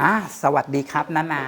อ่าสวัสดีครับนานา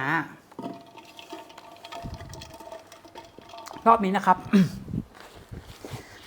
รอบนี้นะครับ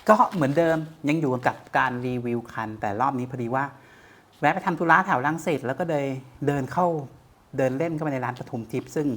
ก็เหมือนเดิมยังอยู่กับการรีวิวคัน แต่รอบนี้พอดีว่า แวะไปทำธุระแถวลังสิตแล้วก็เลยเดินเข้าเดินเล่นเข้าไปในร้านปทุมทิพย์ซึ่ง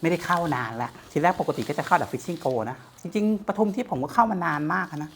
ไม่ได้เข้านานละทีแรกปกติก็จะเข้าแบบฟิชชิ่งโกนะ จริง ๆปทุมทิพย์ผมก็เข้ามานานมากนะ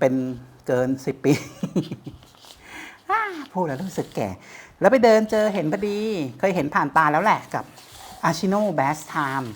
เป็นเกินสิบปี พูดแล้วรู้สึกแก่ แล้วไปเดินเจอเห็นพอดี เคยเห็นผ่านตาแล้วแหละกับ a c h i n o b a s Time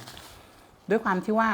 ด้วยความที่ว่า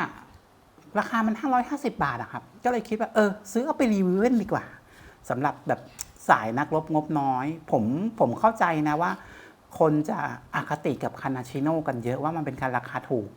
ราคามัน 550 บาทอะครับ ก็เลยคิดว่า เออ ซื้อเอาไปรีวิวเล่นดีกว่าสำหรับแบบสายนักรบงบน้อย ผมผมเข้าใจนะว่า คนจะอคติกับคานาชิโนกันเยอะว่ามันเป็นการราคาถูก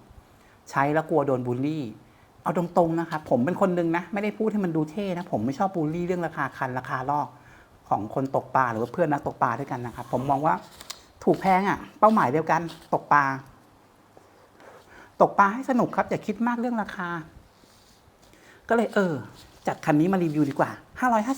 ใช้แล้วกลัวโดนบูลลี่ เอาตรงๆนะครับ ผมเป็นคนนึงนะ ไม่ได้พูดให้มันดูเท่นะ ผมไม่ชอบบูลลี่เรื่องราคาคันราคาลอก ของคนตกปลาหรือว่าเพื่อนนักตกปลาด้วยกันนะครับ ผมมองว่าถูกแพงอะ่ะ เป้าหมายเดียวกันตกปลา ตกปลาให้สนุกครับ อย่าคิดมากเรื่องราคา ก็เลยเออ จัดคันนี้มารีวิวดีกว่า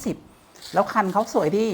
550 แล้วคันเขาสวยดี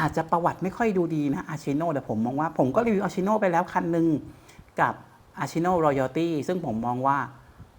อาจจะประวัติไม่ค่อยดูดีนะอาชิโน่แต่ผมมองว่าผมก็รีวิวอาชิโน่ไปแล้วคันหนึ่งกับอาชิโน่รอยัลตี้ซึ่งผมมองว่า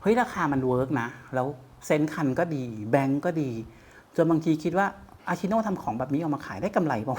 เฮ้ย ราคามันเวิร์กนะ แล้วเซนคันก็ดี แบงก์ก็ดี จนบางทีคิดว่าอาชิโน่ทำของแบบนี้ออกมาขายได้กำไรเปล่า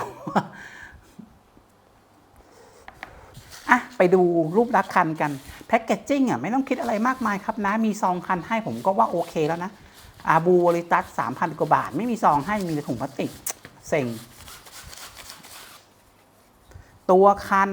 อะไปดูรูปลักษณ์คันกันแพ็กเกจจิ้งอะไม่ต้องคิดอะไรมากมายครับนะ มีซองคันให้ผมก็ว่าโอเคแล้วนะอาบูวอริตัสสามพันกว่าบาท ไม่มีซองให้มีแต่ถุงพลาสติกเซ็ง ตัวคัน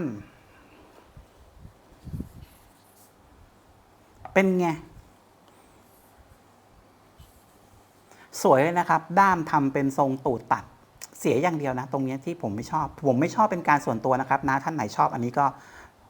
เป็นไง สวยเลยนะครับ ด้ามทำเป็นทรงตูดตัด เสียอย่างเดียวนะ ตรงนี้ที่ผมไม่ชอบ ผมไม่ชอบเป็นการส่วนตัวนะครับนะท่านไหนชอบอันนี้ก็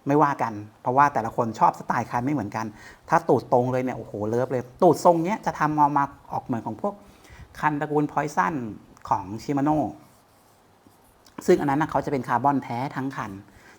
ไม่ว่ากัน เพราะว่าแต่ละคนชอบสไตล์คันไม่เหมือนกัน ถ้าตูดตรงเลยเนี่ยโอ้โหเลิฟเลย ตูดทรงเนี้ยจะทำออกมาออกเหมือนของพวกคันตระกูลพอยซันของชิมาโน่ซึ่งอันนั้นนะเขาจะเป็นคาร์บอนแท้ทั้งคัน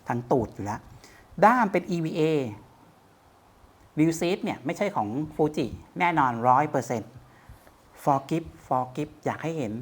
ทั้งตูดอยู่แล้ว ด้ามเป็น EVA วิวซีดเนี่ยไม่ใช่ของฟูจิแน่นอนร้อยเปอร์เซ็น for gift for gift อยากให้เห็น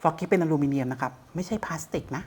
for gift เป็นอลูมิเนียมนะครับ ไม่ใช่พลาสติกนะ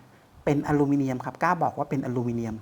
เป็นอลูมิเนียมครับกล้าบอกว่าเป็นอลูมิเนียม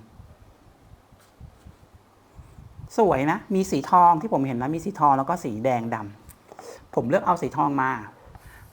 สวยนะ มีสีทองที่ผมเห็นนะ มีสีทองแล้วก็สีแดงดำผมเลือกเอาสีทองมา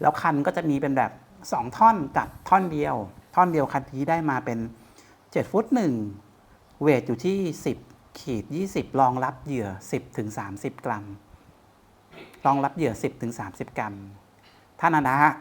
แล้วคันก็จะมีเป็นแบบสองท่อนกับท่อนเดียว ท่อนเดียวคันนี้ได้มาเป็น 7 ฟุตหนึ่งเวทอยู่ที่ 10 ขีด 20รองรับเหยื่อ 10ถึง30 กรัม รองรับเหยื่อ 10ถึง30 กรัม ท่านนะฮะ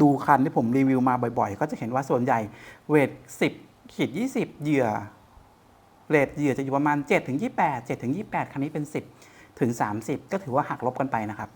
ดูคันที่ผมรีวิวมาบ่อยๆ ก็จะเห็นว่าส่วนใหญ่เวท 10 ขีด 20 เหยื่อเรทเหยื่อจะอยู่ประมาณ 7 ถึง 28 7 ถึง 28 คันนี้เป็น 10 ถึง 30 ก็ถือว่าหักลบกันไปนะครับ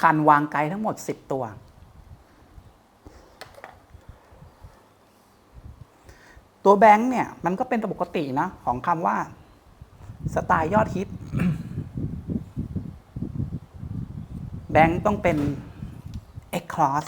คันวางไกลทั้งหมด 10 ตัว ตัวแบงค์เนี่ย มันก็เป็นปกตินะ ของคำว่าสไตล์ยอดฮิต แบงค์ต้องเป็น X Cross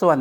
ส่วน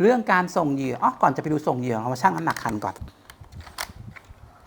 เรื่องการส่งเหยื่ออ๋อก่อนจะไปดูส่งเหยื่อเอามาชั่งน้ำหนักคันก่อน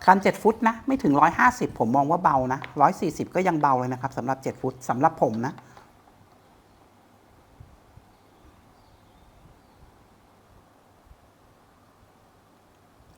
คัน 7 ฟุตนะ ไม่ถึง 150 ผมมองว่าเบานะ 140 ก็ยังเบาเลยนะครับสำหรับ 7 ฟุตสำหรับผมนะ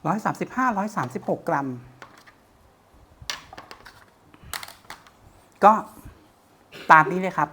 135 136กรัม ก็ตามนี้เลยครับ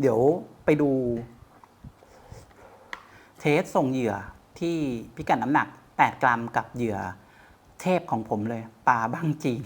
เดี๋ยวไปดู เทสส่งเหยื่อที่พิกัดน้ำหนัก 8 กรัมกับเหยื่อเทพของผมเลยปลาบ้างจีน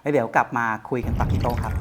แล้วเดี๋ยวกลับมาคุยกันต่อที่โต๊ะครับ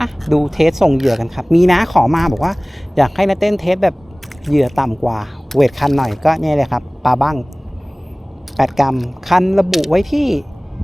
อะดูเทสส่งเหยื่อกันครับ มีนะขอมาบอกว่า อยากให้นาเต้นเทสแบบเหยื่อต่ำกว่าเวทคันหน่อยก็เนี่ยเลยครับปลาบ้าง 8 กรัม คันระบุไว้ที่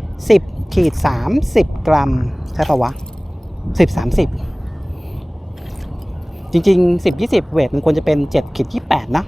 10 ขีด30กรัม ใช่ปะวะ10 30จริงๆ10 20เวทมันควรจะเป็น7ขีด28นะ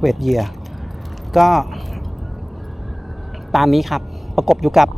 เวทเหยื่อ ก็ ตามนี้ครับ ประกบอยู่กับ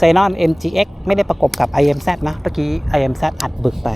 z e n o n MGX ไม่ได้ประกบกับ IMZ นะเมื่อกี้ IMZ อัดบึกไป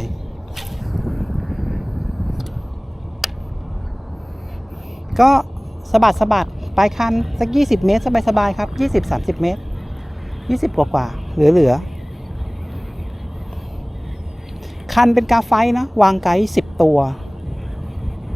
ก็สะบัดสะบัดปลายคันสัก 20 เมตร สบาย ๆ ครับ 20-30 เมตร 20กว่ากว่าๆเหลือๆคันเป็นกาไฟนะ วางไกด์สิบตัว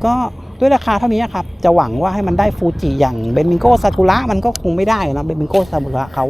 ก็ด้วยราคาเท่านี้ครับ จะหวังว่าให้มันได้ฟูจิอย่างเบนมิงโกซากุระมันก็คงไม่ได้นะเบนมิงโกซากุระเขา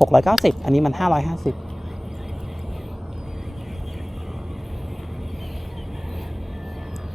690 อันนี้มัน 550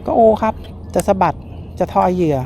ก็โอครับ จะสะบัด จะทอยเหยื่อ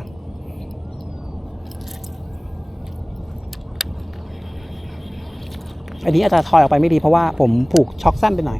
อันนี้อาจจะทอยออกไปไม่ดีเพราะว่าผมผูกช็อคสั้นไปหน่อย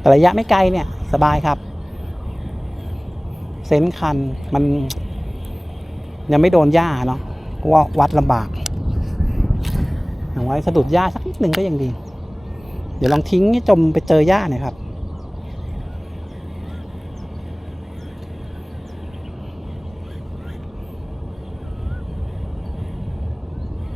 แต่ระยะไม่ไกลเนี่ยสบายครับ เซนคันมันยังไม่โดนหญ้าเนาะเพราะว่าวัดลำบากอย่างไว้สะดุดหญ้าสักนิดหนึ่งก็ยังดี เดี๋ยวลองทิ้งให้จมไปเจอหญ้าหน่อยครับ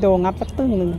พี่โดงับสักตึ้งหนึ่ง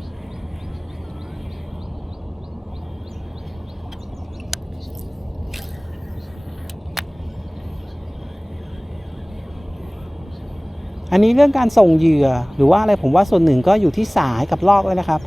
อันนี้เรื่องการส่งเหยื่อหรือว่าอะไรผมว่าส่วนหนึ่งก็อยู่ที่สายกับลอกเลยนะครับ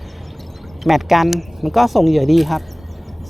แมทกันมันก็ส่งเหยื่อดีครับ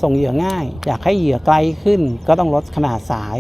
ส่งเหยื่อง่าย อยากให้เหยื่อไกลขึ้น ก็ต้องลดขนาดสาย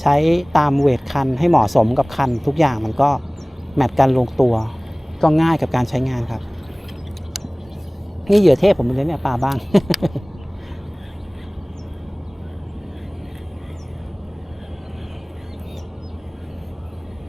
ใช้ตามเวทคันให้เหมาะสมกับคันทุกอย่างมันก็แมทกันลงตัว ก็ง่ายกับการใช้งานครับ นี่เหยื่อเทพผมเลยเนี่ยปลาบ้าง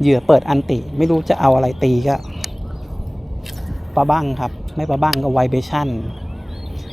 เหยื่อเปิดอันติ ไม่รู้จะเอาอะไรตีก็ปลาบ้างครับ ไม่ปลาบ้างก็ไวเบชั่น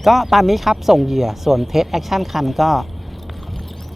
ก็ตามนี้ครับส่งเหยื่อส่วนเทสแอคชั่นคันก็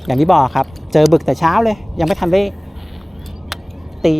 อย่างที่บอกครับ เจอบึกแต่เช้าเลย ยังไม่ทันได้ตี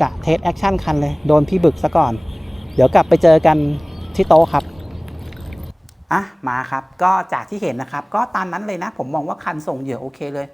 กะเทสแอคชั่นคันเลย โดนพี่บึกซะก่อน เดี๋ยวกลับไปเจอกันที่โต๊ะครับอะมาครับก็จากที่เห็นนะครับ ก็ตามนั้นเลยนะ ผมมองว่าคันส่งเหยื่อโอเคเลย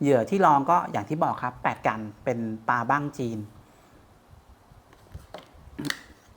เหยื่อที่ลองก็อย่างที่บอกครับ 8 กันเป็นปลาบ้างจีน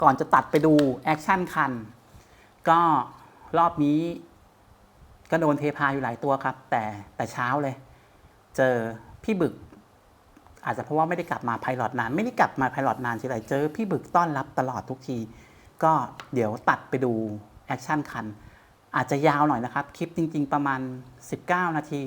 ก่อนจะตัดไปดูแอคชั่นคัน ก็รอบนี้ก็โดนเทพาอยู่หลายตัวครับ แต่แต่เช้าเลย เจอพี่บึก อาจจะเพราะว่าไม่ได้กลับมาไพลอตนาน ไม่ได้กลับมาไพลอตนานทีไรเจอพี่บึกต้อนรับตลอดทุกที ก็เดี๋ยวตัดไปดูแอคชั่นคัน อาจจะยาวหน่อยนะครับ คลิปจริง ๆ ประมาณ 19 นาที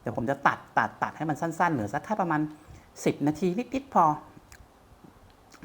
เดี๋ยวผมจะตัดตัดตัดให้มันสั้นๆ เหลือสักแค่ประมาณ 10 นาทีนิดๆพอ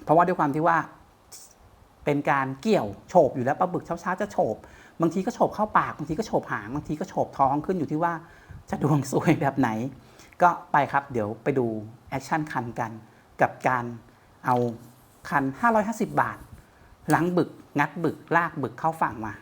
เพราะว่าด้วยความที่ว่าเป็นการเกี่ยวโฉบอยู่แล้วปลาบึกเช้าๆจะโฉบบางทีก็โฉบเข้าปากบางทีก็โฉบหางบางทีก็โฉบท้องขึ้นอยู่ที่ว่าจะดวงสวยแบบไหน ก็ไปครับเดี๋ยวไปดูแอคชั่นคันกัน กับการเอาคัน 550 บาทล้างบึก งัดบึก ลากบึกเข้าฝั่งมา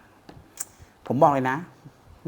ผมบอกเลยนะ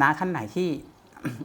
นะท่านไหนที่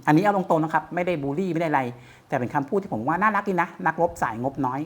อันนี้เอาตรงๆนะครับ ไม่ได้บูลลี่ไม่ได้อะไร แต่เป็นคำพูดที่ผมว่าน่ารักดีนะ นักรบสายงบน้อย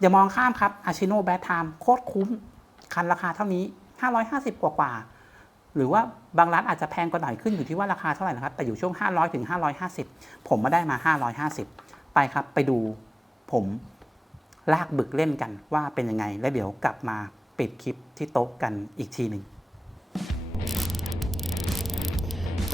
อย่ามองข้ามครับอาชิโนแบทไทม์โคตรคุ้ม คันราคาเท่านี้ 550 กว่ากว่า หรือว่าบางร้านอาจจะแพงกว่าหน่อยขึ้นอยู่ที่ว่าราคาเท่าไหร่นะครับ แต่อยู่ช่วง 500ถึง550 ผมมาได้มา 550 ไปครับไปดูผมลากบึกเล่นกันว่าเป็นยังไง แล้วเดี๋ยวกลับมาปิดคลิปที่โต๊ะกันอีกทีหนึ่ง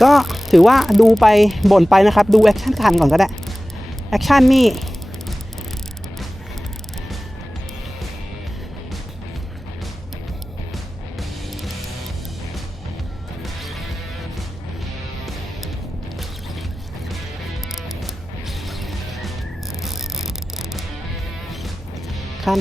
ก็ถือว่าดูไปบ่นไปนะครับ ดูแอคชั่นคันก่อนก็ได้แอคชั่นนี่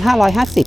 2550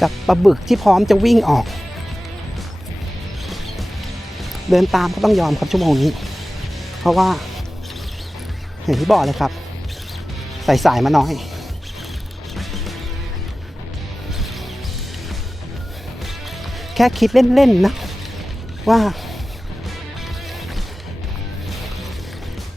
กับปลาบึกที่พร้อมจะวิ่งออก เดินตามก็ต้องยอมครับชั่วโมงนี้ เพราะว่าเห็นที่บอกเลยครับ ใส่สายมาน้อย แค่คิดเล่น ๆ นะ ว่า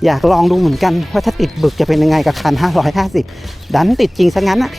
อยากลองดูเหมือนกันว่าถ้าติดบึกจะเป็นยังไงกับคัน 550 ดันติดจริงซะงั้นอะ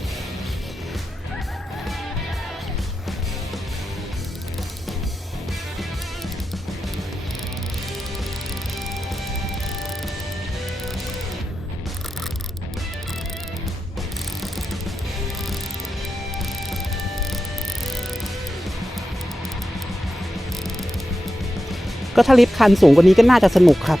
ก็ถ้าลิฟต์คันสูงกว่านี้ก็น่าจะสนุกครับ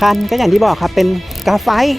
คันก็อย่างที่บอกครับเป็นกาไฟท์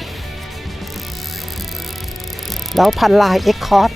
แล้วพันลายเอ็กคอร์ด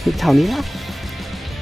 อยู่แถวนี้ละ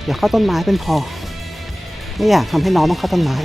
อย่าเข้าต้นไม้เป็นพอ ไม่อยากทำให้น้องต้องเข้าต้นไม้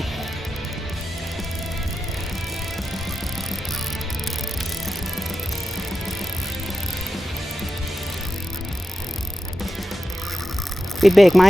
ปิดเบรกไหม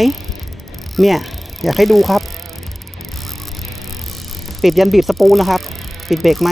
เนี่ยอยากให้ดูครับปิดยันบีบสปูลนะครับปิดเบรกไหม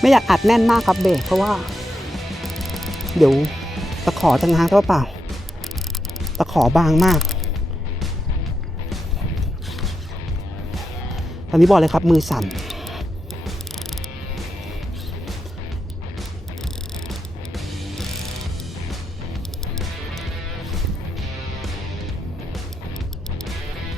ไม่อยากอัดแน่นมากครับเบรกเพราะว่า เดี๋ยวตะขอจะง้างหรือเปล่า ตะขอบางมาก ตอนนี้บอกเลยครับมือสั่น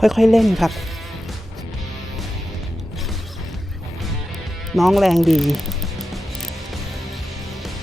ค่อยๆเล่นครับ น้องแรงดี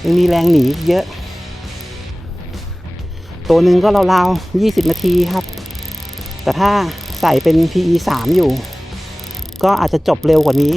ยังมีแรงหนีเยอะ ตัวหนึ่งก็ราวๆ20 นาทีครับ แต่ถ้าใส่เป็น PE 3 อยู่ ก็อาจจะจบเร็วกว่านี้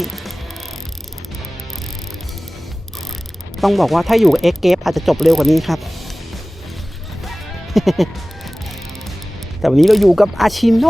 ต้องบอกว่าถ้าอยู่กับ X g a p e อาจจะจบเร็วกว่านี้ครับ แต่วันนี้เราอยู่กับอาชิโน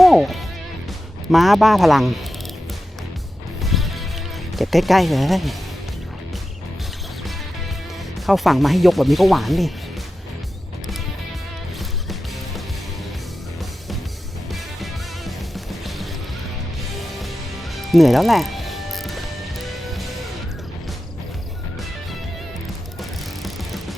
ม้าบ้าพลัง เก็บใกล้ ๆ เลย เข้าฝั่งมาให้ยกแบบนี้ก็หวานดิ เหนื่อยแล้วแหละ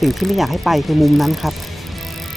สิ่งที่ไม่อยากให้ไปคือมุมนั้นครับ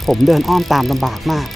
ผมเดินอ้อมตามลำบากมาก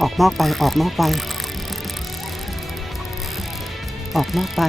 ออกนอกไปออกนอกไป ออกนอกไป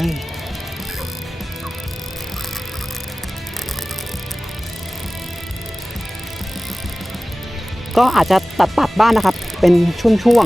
ก็อาจจะตัดตัดบ้านนะครับ เป็นช่วง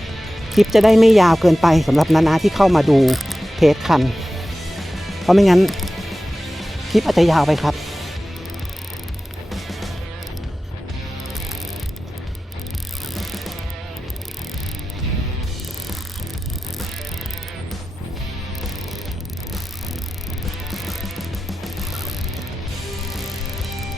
ๆคลิปจะได้ไม่ยาวเกินไปสำหรับนานาที่เข้ามาดูเทสคัน เพราะไม่งั้นคลิปอาจจะยาวไปครับ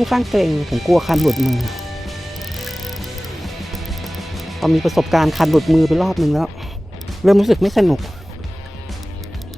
อนข้างเกรงผมกลัวคันหลุดมือพอมีประสบการณ์คันหลุดมือไปรอบนึงแล้ว เริ่มรู้สึกไม่สนุก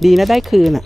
ดีนะได้คืนอะ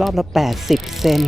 รอบละ 80 เซน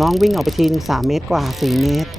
น้องวิ่งออกไปทีนึง3เมตรกว่า4เมตร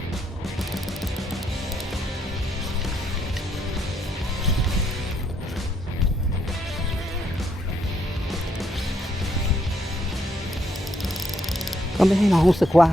ก็ไม่ให้น้องรู้สึกว่า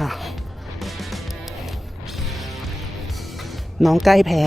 น้องใกล้แพ้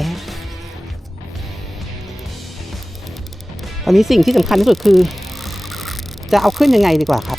ตอนนี้สิ่งที่สำคัญที่สุดคือ จะเอาขึ้นยังไงดีกว่าครับ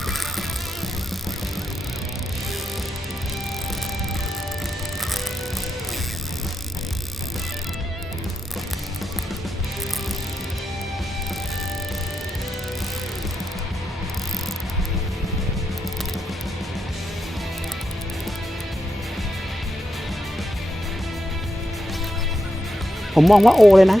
ผมมองว่าโอเลยนะ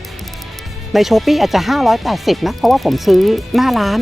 550 ในช้อปปี้อาจจะ 580 นะ เพราะว่าผมซื้อหน้าร้าน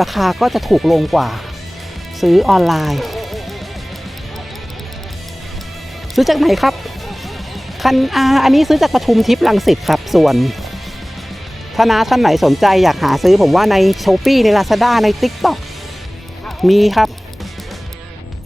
ราคาก็จะถูกลงกว่า ซื้อออนไลน์ ซื้อจากไหนครับ คันอาอันนี้ซื้อจากปทุมทิพย์ลังสิตครับ ส่วนถ้านาท่านไหนสนใจอยากหาซื้อผมว่าในโชปี้ใน Lazada ใน t ิ k t o k มีครับ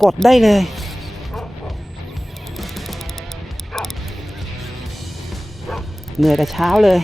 กดได้เลย เหนื่อยแต่เช้าเลย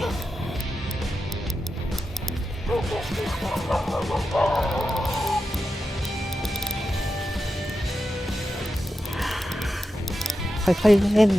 ค่อยๆเล่น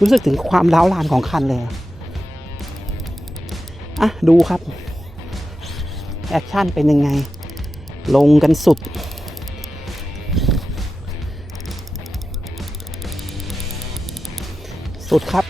รู้สึกถึงความร้าวรานของคันเลย อะ ดูครับ แอคชั่นเป็นยังไง ลงกันสุด สุดครับ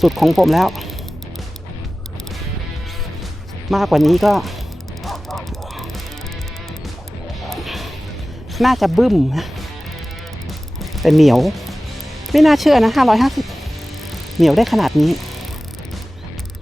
สุดของผมแล้ว มากกว่านี้ก็ น่าจะบึ้มนะแต่เหนียว ไม่น่าเชื่อนะ550 เหนียวได้ขนาดนี้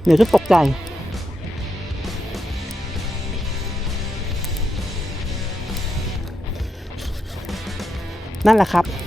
เหนียวจนตกใจนั่นแหละครับ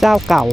เจ้าเก่า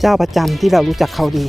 เจ้าประจำที่เรารู้จักเขาดี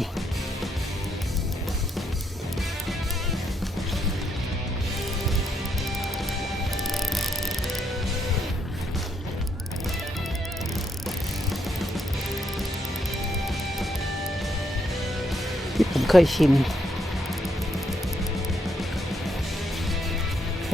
เคยชิน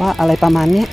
ว่าอะไรประมาณนี้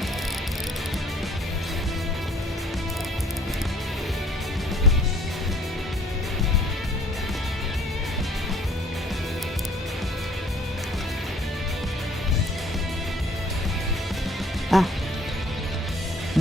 อะ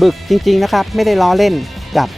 บึกจริง ๆ นะครับ ไม่ได้ล้อเล่นกับ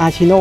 อาชิโน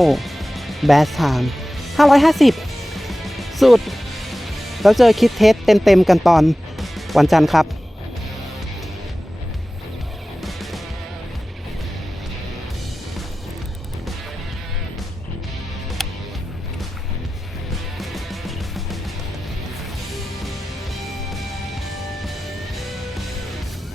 แบสไทม์550 สุด แล้วเจอคิดเทสเต็มๆกันตอนวันจันทร์ครับ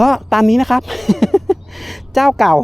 ก็ตามนี้นะครับ เจ้าเก่า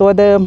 ตัวเดิม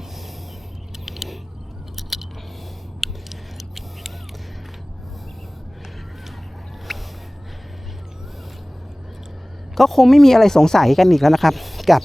ก็คงไม่มีอะไรสงสัยกันอีกแล้วนะครับ กับ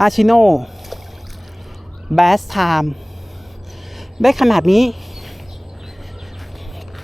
อาชิโนแบสไทม์ได้ขนาดนี้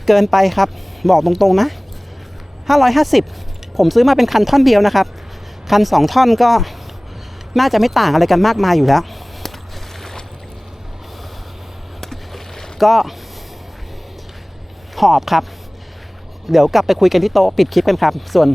เกินไปครับ บอกตรงๆนะ 550 ผมซื้อมาเป็นคันท่อนเดียวนะครับ คันสองท่อนก็น่าจะไม่ต่างอะไรกันมากมายอยู่แล้ว ก็ หอบครับ เดี๋ยวกลับไปคุยกันที่โต๊ะปิดคลิปกันครับ ส่วน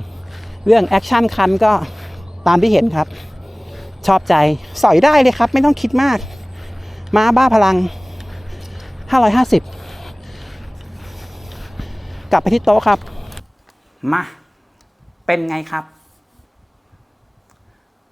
เรื่องแอคชั่นคันก็ตามที่เห็นครับ ชอบใจสอยได้เลยครับ ไม่ต้องคิดมาก มาบ้าพลัง 550 กลับไปที่โต๊ะครับ มา เป็นไงครับ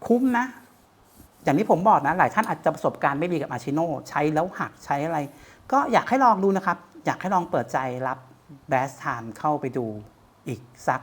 คุ้มนะ อย่างที่ผมบอกนะ หลายท่านอาจจะประสบการณ์ไม่ดีกับอาชิโนใช้แล้วหักใช้อะไร ก็อยากให้ลองดูนะครับ อยากให้ลองเปิดใจรับแบสไทม์เข้าไปดูอีกสัก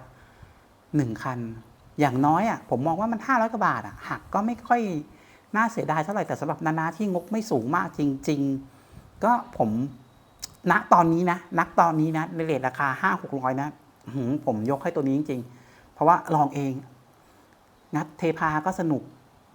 หนึ่งคัน อย่างน้อยอะผมมองว่ามันห้าร้อยกว่าบาทอะหักก็ไม่ค่อยน่าเสียดายเท่าไหร่แต่สำหรับนานาที่งบไม่สูงมากจริง ๆ ก็ผม ณตอนนี้นะนักตอนนี้นะในเรทราคาห้าหกร้อยนะผมยกให้ตัวนี้จริง ๆ เพราะว่าลองเอง งัดเทพาก็สนุก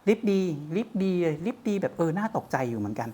ลิฟดีลิฟดีลิฟดีแบบเออน่าตกใจอยู่เหมือนกัน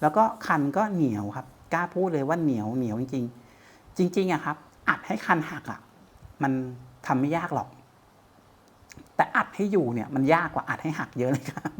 แล้วก็คันก็เหนียวครับกล้าพูดเลยว่าเหนียวเหนียวจริง ๆ จริงๆอะครับ อัดให้คันหักอะมันทำไม่ยากหรอก แต่อัดให้อยู่เนี่ยมันยากกว่าอัดให้หักเยอะเลยครับ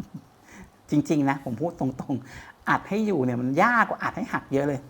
จริง ๆ นะ ผมพูดตรงๆ อัดให้อยู่เนี่ยมันยากกว่าอัดให้หักเยอะเลย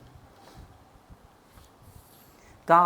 ก็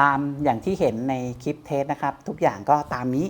ตามอย่างที่เห็นในคลิปเทสนะครับ ทุกอย่างก็ตามนี้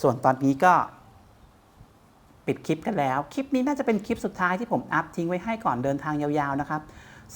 ส่วนตอนนี้ก็ ปิดคลิปกันแล้ว คลิปนี้น่าจะเป็นคลิปสุดท้ายที่ผมอัพทิ้งไว้ให้ก่อนเดินทางยาวๆนะครับ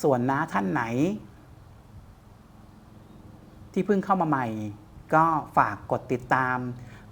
ส่วนน้าท่านไหน ที่เพิ่งเข้ามาใหม่ ก็ฝากกดติดตาม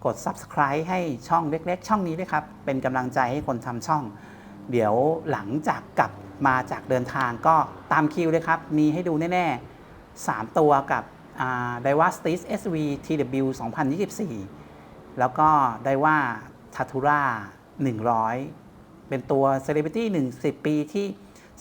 กด Subscribe ให้ช่องเล็กๆ ช่องนี้ด้วยครับ เป็นกำลังใจให้คนทำช่อง เดี๋ยวหลังจากกลับมาจากเดินทางก็ตามคิวเลยครับ มีให้ดูแน่ๆ 3 ตัวกับไดว่า s t i s SV TW 2024 แล้วก็ไดว่า t a t u r a 100 เป็นตัว Celebrity 10 ปีที่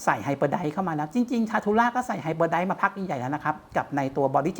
ใส่ไฮเปอร์ไดเข้ามาแล้ว จริงๆ t a t u r a ก็ใส่ไฮเปอร์ไดมาพักใหญ่แล้วนะครับ กับในตัว Body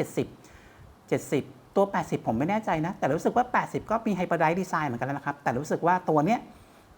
70 70 ตัว 80 ผมไม่แน่ใจนะ แต่รู้สึกว่า 80 ก็มีไฮเปอร์ไดดีไซน์เหมือนกันแล้วนะครับ แต่รู้สึกว่าตัวเนี้ย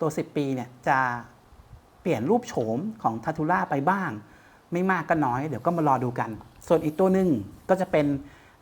ตัว 10 ปีเนี่ยจะเปลี่ยนรูปโฉมของทาทูล่าไปบ้าง ไม่มากก็น้อย เดี๋ยวก็มารอดูกัน ส่วนอีกตัวหนึ่งก็จะเป็น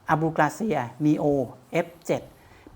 อาบูกราเซีย Neo F7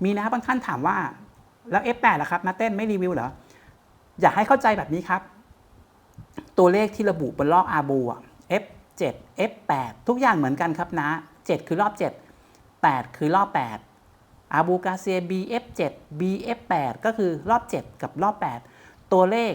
มีนะบางท่านถามว่าแล้ว F8 ล่ะครับนาเต้นไม่รีวิวเหรอ อยากให้เข้าใจแบบนี้ครับ ตัวเลขที่ระบุบนลอกอาบูอะ F7 F8 ทุกอย่างเหมือนกันครับนะ 7 คือรอบ 7 8 คือรอบ 8อาบูกาเซีย BF7 BF8 ก็คือรอบ 7 กับรอบ 8 ตัวเลข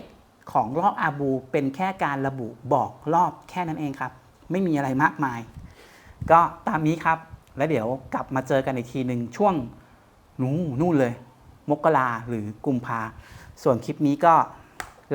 ของรอบอาบูเป็นแค่การระบุบอกรอบแค่นั้นเองครับ ไม่มีอะไรมากมาย ก็ตามนี้ครับ แล้วเดี๋ยวกลับมาเจอกันอีกทีหนึ่งช่วงนู่นู่นเลย มกราหรือกุมภาส่วนคลิปนี้ก็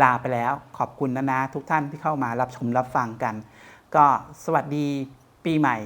ลาไปแล้วขอบคุณนะนะทุกท่านที่เข้ามารับชมรับฟังกัน ก็สวัสดีปีใหม่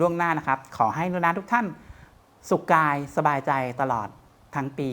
ล่วงหน้านะครับ ขอให้นะทุกท่านสุขกายสบายใจตลอดทั้งปี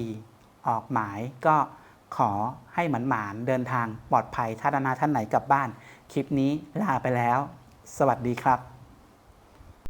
ออกหมายก็ขอให้หมันหมานๆเดินทางปลอดภัยท่านนาท่านไหนกลับบ้าน คลิปนี้ลาไปแล้ว สวัสดีครับ